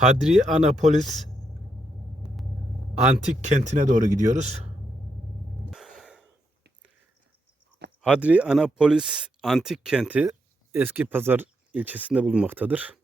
Hadri Anapolis antik kentine doğru gidiyoruz. Hadri Anapolis antik kenti Eski Pazar ilçesinde bulunmaktadır.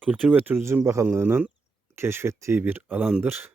Kültür ve Turizm Bakanlığı'nın keşfettiği bir alandır.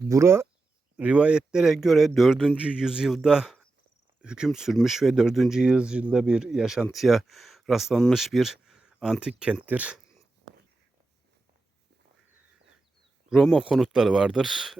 Bura rivayetlere göre 4. yüzyılda hüküm sürmüş ve 4. yüzyılda bir yaşantıya rastlanmış bir antik kenttir. Roma konutları vardır.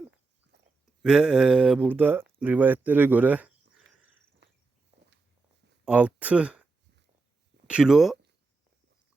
Ve eee, burada rivayetlere göre 6 kilo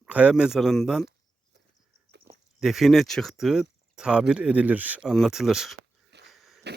kaya mezarından define çıktığı tabir edilir, anlatılır.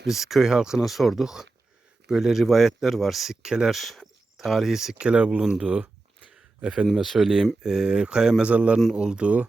Biz köy halkına sorduk. Böyle rivayetler var. Sikkeler, tarihi sikkeler bulunduğu, efendime söyleyeyim, eee, kaya mezarlarının olduğu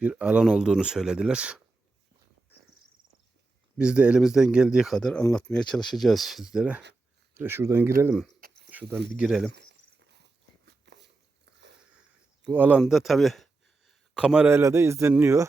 bir alan olduğunu söylediler. Biz de elimizden geldiği kadar anlatmaya çalışacağız sizlere. Şuradan girelim. Şuradan bir girelim. Bu alanda tabi kamerayla da izleniyor.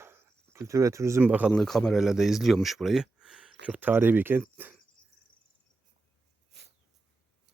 Kültür ve Turizm Bakanlığı kamerayla da izliyormuş burayı. Çok tarihi bir kent.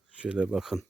Şöyle bakın.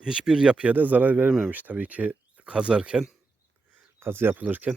Hiçbir yapıya da zarar vermemiş tabii ki kazarken, kazı yapılırken.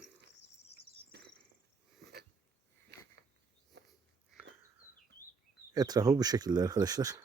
Etrafı bu şekilde arkadaşlar.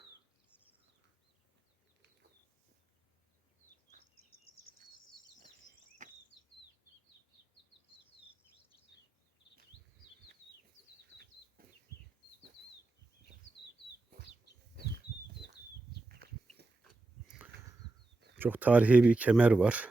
Çok tarihi bir kemer var.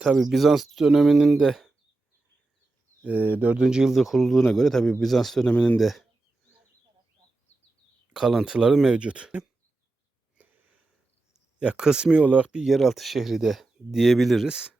Tabi Bizans döneminin de e, 4. yılda kurulduğuna göre tabi Bizans döneminin de kalıntıları mevcut. Ya kısmi olarak bir yeraltı şehri de diyebiliriz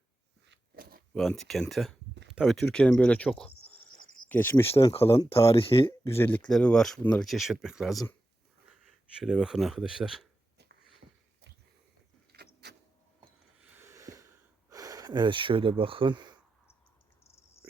bu antik kente. Tabi Türkiye'nin böyle çok geçmişten kalan tarihi güzellikleri var. Bunları keşfetmek lazım. Şöyle bakın arkadaşlar. Evet şöyle bakın.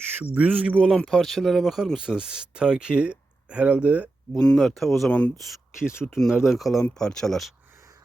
Şu büz gibi olan parçalara bakar mısınız? Ta ki herhalde bunlar ta o zamanki sütunlardan kalan parçalar.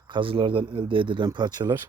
Kazılardan elde edilen parçalar.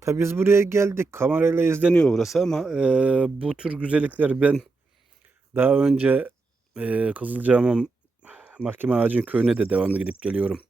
Tabi biz buraya geldik. Kamerayla izleniyor burası ama e, bu tür güzellikler ben daha önce e, Kızılcahamam Mahkeme Ağacın köyüne de devamlı gidip geliyorum.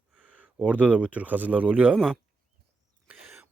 Orada da bu tür kazılar oluyor ama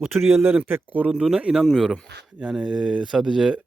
bu tür yerlerin pek korunduğuna inanmıyorum. Yani e, sadece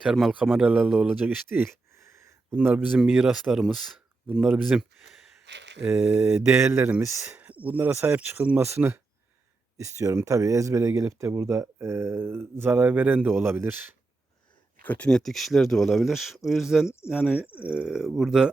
termal kameralarla olacak iş değil. Bunlar bizim miraslarımız. Bunlar bizim e, değerlerimiz. Bunlara sahip çıkılmasını istiyorum. Tabii ezbere gelip de burada e, zarar veren de olabilir. Kötü niyetli kişiler de olabilir. O yüzden yani e, burada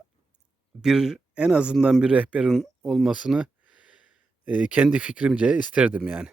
bir en azından bir rehberin olmasını e, kendi fikrimce isterdim yani.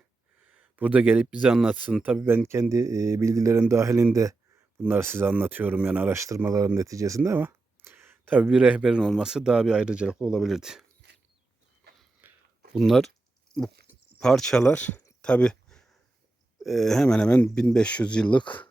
Burada gelip bize anlatsın. Tabii ben kendi e, bilgilerim dahilinde bunları size anlatıyorum yani araştırmalarım neticesinde ama tabii bir rehberin olması daha bir ayrıcalık olabilirdi. Bunlar bu parçalar tabii e, hemen hemen 1500 yıllık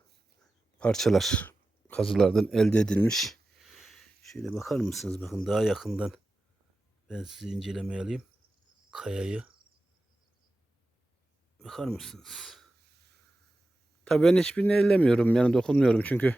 parçalar kazılardan elde edilmiş. Şöyle bakar mısınız? Bakın daha yakından ben size incelemeye alayım. Kayayı. Bakar mısınız? Tabii ben hiçbirini ellemiyorum. Yani dokunmuyorum çünkü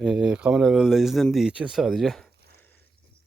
e, kameralarla izlendiği için sadece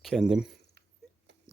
kendim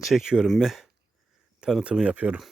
çekiyorum ve tanıtımı yapıyorum.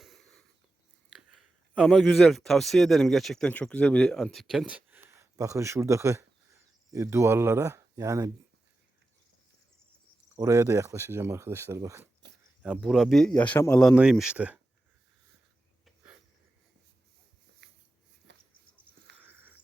Ama güzel. Tavsiye ederim. Gerçekten çok güzel bir antik kent. Bakın şuradaki e, duvarlara yani oraya da yaklaşacağım arkadaşlar bakın. Yani bura bir yaşam alanıymıştı.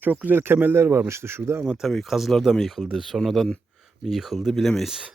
Çok güzel kemerler varmıştı şurada ama tabii kazılarda mı yıkıldı, sonradan mı yıkıldı bilemeyiz.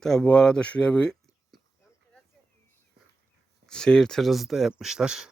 Tabii bu arada şuraya bir seyir terası da yapmışlar.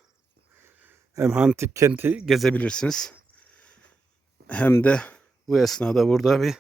Hem antik kenti gezebilirsiniz. Hem de bu esnada burada bir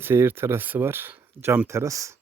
seyir terası var. cam teras.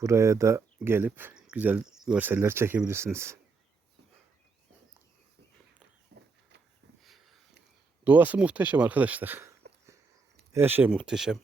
Buraya da gelip güzel görseller çekebilirsiniz. Doğası muhteşem arkadaşlar. Her şey muhteşem.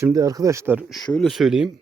Şimdi arkadaşlar şöyle söyleyeyim.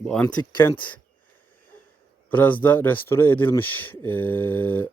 Bu antik kent biraz da restore edilmiş. Ee,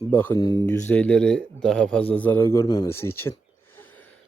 bakın yüzeyleri daha fazla zarar görmemesi için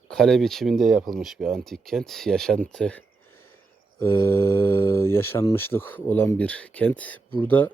kale biçiminde yapılmış bir antik kent. Yaşantı, ee, yaşanmışlık olan bir kent. Burada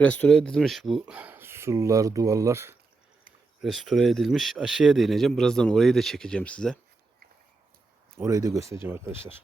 restore edilmiş bu surlar, duvarlar restore edilmiş. Aşağıya değineceğim. Birazdan orayı da çekeceğim size. Orayı da göstereceğim arkadaşlar.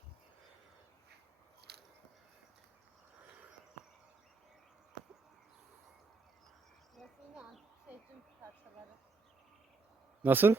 Nasıl?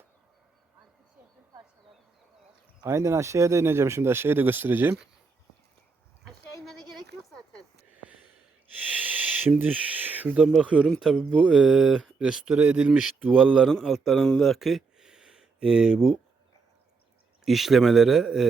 Aynen aşağıya da ineceğim şimdi. Aşağıya da göstereceğim. Aşağı inmene gerek yok zaten. Şimdi şuradan bakıyorum. Tabi bu e, restore edilmiş duvarların altlarındaki e, bu işlemelere e,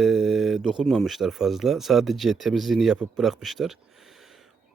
dokunmamışlar fazla. Sadece temizliğini yapıp bırakmışlar.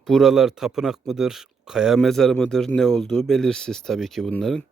Buralar tapınak mıdır, kaya mezarı mıdır ne olduğu belirsiz tabii ki bunların.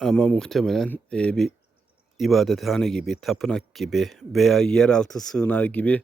Ama muhtemelen e, bir ibadethane gibi, tapınak gibi veya yeraltı sığınağı gibi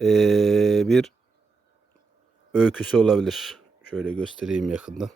e, bir öyküsü olabilir. Şöyle göstereyim yakından.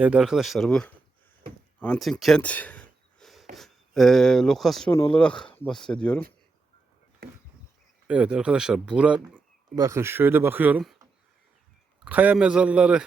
Evet arkadaşlar bu antik kent e, lokasyon olarak bahsediyorum. Evet arkadaşlar bura bakın şöyle bakıyorum. Kaya mezarları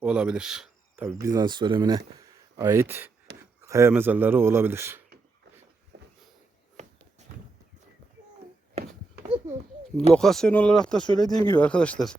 olabilir. Tabi Bizans dönemine ait kaya mezarları olabilir. Lokasyon olarak da söylediğim gibi arkadaşlar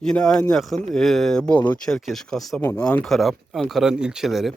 yine aynı yakın e, Bolu, Çerkeş, Kastamonu, Ankara, Ankara'nın ilçeleri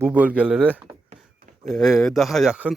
bu bölgelere e, daha yakın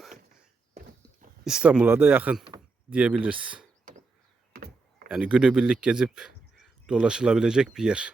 İstanbul'a da yakın diyebiliriz. Yani günübirlik gezip dolaşılabilecek bir yer.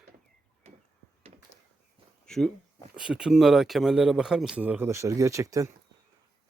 Şu sütunlara, kemerlere bakar mısınız arkadaşlar? Gerçekten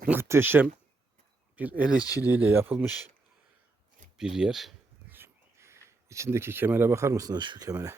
muhteşem bir el işçiliğiyle yapılmış bir yer. İçindeki kemere bakar mısınız şu kemere?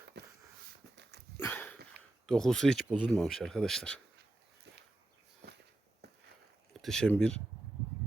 Dokusu hiç bozulmamış arkadaşlar. Muhteşem bir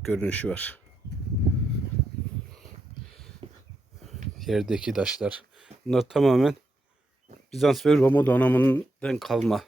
görünüşü var. Yerdeki taşlar. Bunlar tamamen Bizans ve Roma donanımından kalma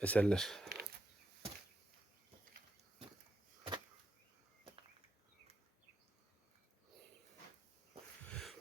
eserler.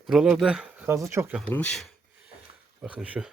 Buralarda kazı çok yapılmış. Bakın şu.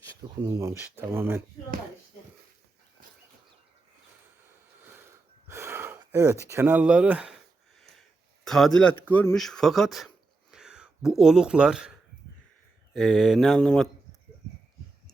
Hiç dokunulmamış. Tamamen. Evet kenarları tadilat görmüş fakat bu oluklar eee, ne anlama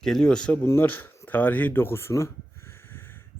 geliyorsa bunlar tarihi dokusunu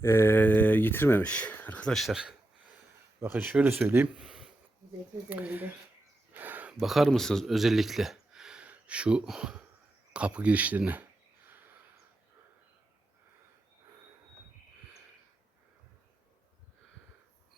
eee, yitirmemiş arkadaşlar. Bakın şöyle söyleyeyim. Bakar mısınız özellikle şu kapı girişlerine?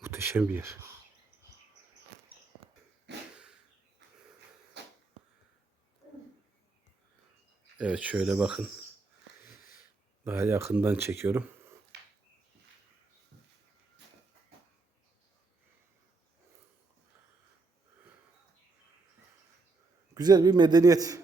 Muhteşem bir yer. Evet şöyle bakın. Daha yakından çekiyorum. Güzel bir medeniyet.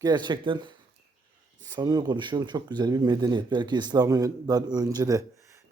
Gerçekten samimi konuşuyorum. Çok güzel bir medeniyet. Belki İslam'dan önce de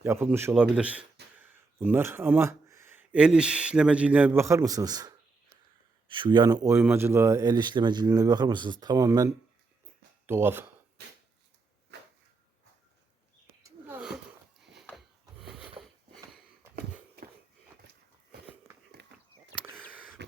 yapılmış olabilir bunlar. Ama el işlemeciliğine bir bakar mısınız? Şu yani oymacılığa, el işlemeciliğine bakar mısınız? Tamamen doğal.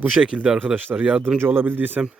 Bu şekilde arkadaşlar yardımcı olabildiysem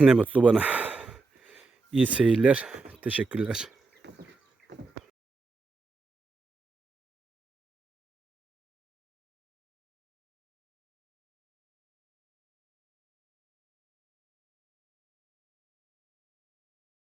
ne mutlu bana. İyi seyirler. Teşekkürler.